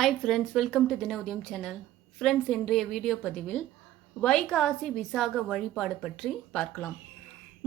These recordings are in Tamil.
ஹாய் ஃப்ரெண்ட்ஸ் வெல்கம் டு தின உதயம் சேனல் ஃப்ரெண்ட்ஸ் இன்றைய வீடியோ பதிவில் வைகாசி விசாக வழிபாடு பற்றி பார்க்கலாம்.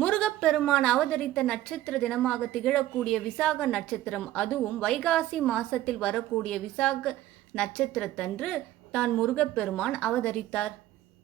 முருகப்பெருமான் அவதரித்த நட்சத்திர தினமாக திகழக்கூடிய விசாக நட்சத்திரம் அதுவும் வைகாசி மாசத்தில் வரக்கூடிய விசாக நட்சத்திரத்தன்று தான் முருகப்பெருமான் அவதரித்தார்.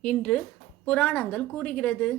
இன்று புராணங்கள் கூறுகிறது.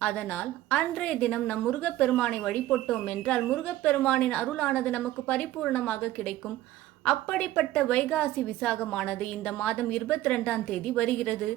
அதனால் அன்றைய தினம் நம் முருகப்பெருமானை வழிபட்டோம் என்றால் முருகப்பெருமானின் அருளானது நமக்கு பரிபூர்ணமாக கிடைக்கும். அப்படிப்பட்ட வைகாசி விசாகமானது இந்த மாதம் இருபத்தி ரெண்டாம் தேதி வருகிறது.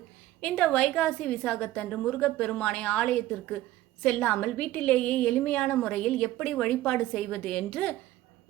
இந்த வைகாசி விசாகத்தன்று முருகப்பெருமானை ஆலயத்திற்கு செல்லாமல் வீட்டிலேயே எளிமையான முறையில் எப்படி வழிபாடு செய்வது என்று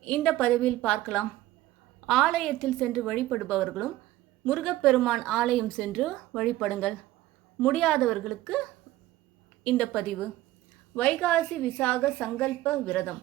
இந்த பதிவில் பார்க்கலாம். ஆலயத்தில் சென்று வழிபடுபவர்களும் முருகப்பெருமான் ஆலயம் சென்று வழிபடுங்கள். முடியாதவர்களுக்கு இந்த பதிவு. வைகாசி விசாக சங்கல்ப விரதம்.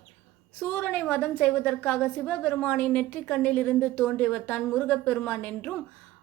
சூரனை வதம் செய்வதற்காக சிவபெருமானின் நெற்றிக் கண்ணில் இருந்து தோன்றியவர் தான் முருகப்பெருமான் என்றும்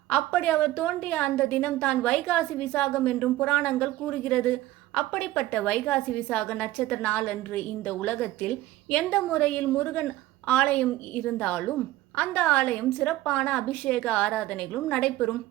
அப்படி அவர் தோன்றிய அந்த தினம் தான் வைகாசி விசாகம் என்றும் புராணங்கள் கூறுகிறது. அப்படிப்பட்ட வைகாசி விசாக நட்சத்திர நாளன்று இந்த உலகத்தில் எந்த முறையில் முருகன் ஆலயம் இருந்தாலும் அந்த ஆலயம் சிறப்பான அபிஷேக ஆராதனைகளும் நடைபெறும்.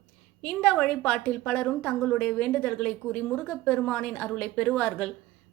இந்த வழிபாட்டில் பலரும் தங்களுடைய வேண்டுதல்களை கூறி முருகப்பெருமானின் அருளை பெறுவார்கள்.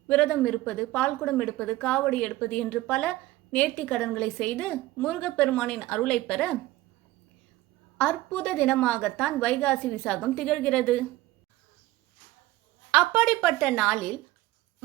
விரதம் இருப்பது பால்குடம் எடுப்பது காவடி எடுப்பது என்று பல நேர்த்தி கடன்களை செய்து முருகப்பெருமானின் அருளை பெற அற்புத தினமாகத்தான் வைகாசி விசாகம் திகழ்கிறது. அப்படிப்பட்ட நாளில்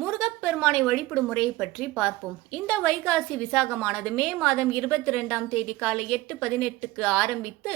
முருகப்பெருமானை வழிபடும் முறையை பற்றி பார்ப்போம். இந்த வைகாசி விசாகமானது மே மாதம் இருபத்தி ரெண்டாம் தேதி காலை எட்டு பதினெட்டுக்கு ஆரம்பித்து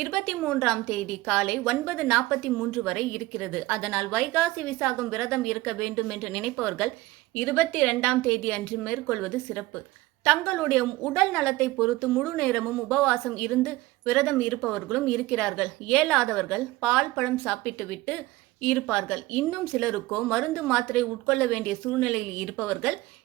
இருபத்தி மூன்றாம் தேதி காலை ஒன்பது நாற்பத்தி மூன்று வரை இருக்கிறது. அதனால் வைகாசி விசாகம் விரதம் இருக்க வேண்டும் என்று நினைப்பவர்கள் இருபத்தி ரெண்டாம் தேதி அன்று மேற்கொள்வது சிறப்பு. தங்களுடைய உடல் நலத்தை பொறுத்து முழு நேரமும் உபவாசம் இருந்து விரதம் இருப்பவர்களும் இருக்கிறார்கள். இயலாதவர்கள் பால் பழம் சாப்பிட்டுவிட்டு இருப்பார்கள். இன்னும் சிலருக்கோ மருந்து மாத்திரை உட்கொள்ள வேண்டிய சூழ்நிலையில் இருப்பவர்கள்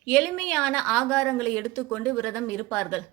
எளிமையான ஆகாரங்களை எடுத்துக்கொண்டு விரதம் இருப்பார்கள்.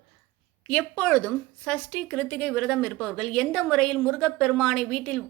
எப்பொழுதும் சஷ்டி கிருத்திகை விரதம் இருப்பவர்கள் எந்த முறையில் முருகப்பெருமானை வீட்டில்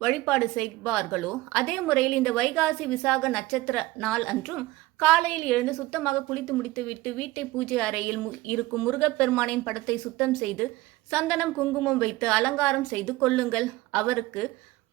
வழிபாடு செய்வார்களோ அதே முறையில் இந்த வைகாசி விசாக நட்சத்திர நாள் அன்றும் காலையில் எழுந்து சுத்தமாக குளித்து முடித்துவிட்டு வீட்டை பூஜை அறையில் இருக்கும் முருகப்பெருமானின் படத்தை சுத்தம் செய்து சந்தனம் குங்குமம் வைத்து அலங்காரம் செய்து கொள்ளுங்கள். அவருக்கு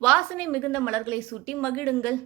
வாசனை மிகுந்த மலர்களை சூட்டி மகிழுங்கள்.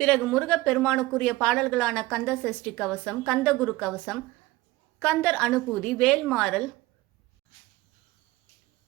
பிறகு முருகப்பெருமானுக்குரிய பாடல்களான கந்த சஷ்டி கவசம் கந்தகுரு கவசம் கந்தர் அனுபூதி வேல்மாறல்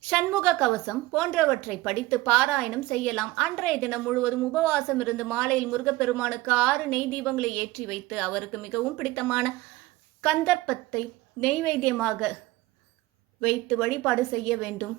சண்முக கவசம் போன்றவற்றை படித்து பாராயணம் செய்யலாம். அன்றைய தினம் முழுவதும் உபவாசம் இருந்து மாலையில் முருகப்பெருமானுக்கு ஆறு நெய் தீபங்களை ஏற்றி வைத்து அவருக்கு மிகவும் பிடித்தமான கந்தர்ப்பத்தை நெய்வேத்தியமாக வைத்து வழிபாடு செய்ய வேண்டும்.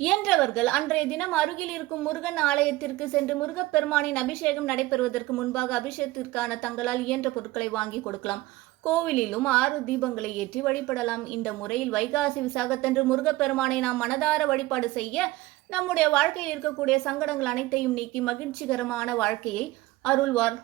இயன்றவர்கள் அன்றைய தினம் அருகில் இருக்கும் முருகன் ஆலயத்திற்கு சென்று முருகப்பெருமானின் அபிஷேகம் நடைபெறுவதற்கு முன்பாக அபிஷேகத்திற்கான தங்களால் இயன்ற பொருட்களை வாங்கி கொடுக்கலாம். கோவிலிலும் ஆறு தீபங்களை ஏற்றி வழிபடலாம். இந்த முறையில் வைகாசி விசாகத்தன்று முருகப்பெருமானை நாம் மனதார வழிபாடு செய்ய நம்முடைய வாழ்க்கையில் இருக்கக்கூடிய சங்கடங்கள் அனைத்தையும் நீக்கி மகிழ்ச்சிகரமான வாழ்க்கையை அருள்வார்.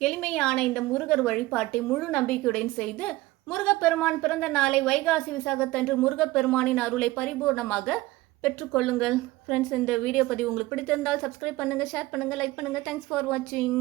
எளிமையான இந்த முருகர் வழிபாட்டை முழு நம்பிக்கையுடன் செய்து முருகப்பெருமான் பிறந்த நாளை வைகாசி விசாகத்தன்று முருகப்பெருமானின் அருளை பரிபூர்ணமாக பெற்றுக்கொள்ளுங்கள். ஃப்ரெண்ட்ஸ் இந்த வீடியோ பதிவு உங்களுக்கு பிடித்திருந்தால் சப்ஸ்கிரைப் பண்ணுங்கள் ஷேர் பண்ணுங்கள் லைக் பண்ணுங்கள் தேங்க்ஸ் ஃபார் வாட்சிங்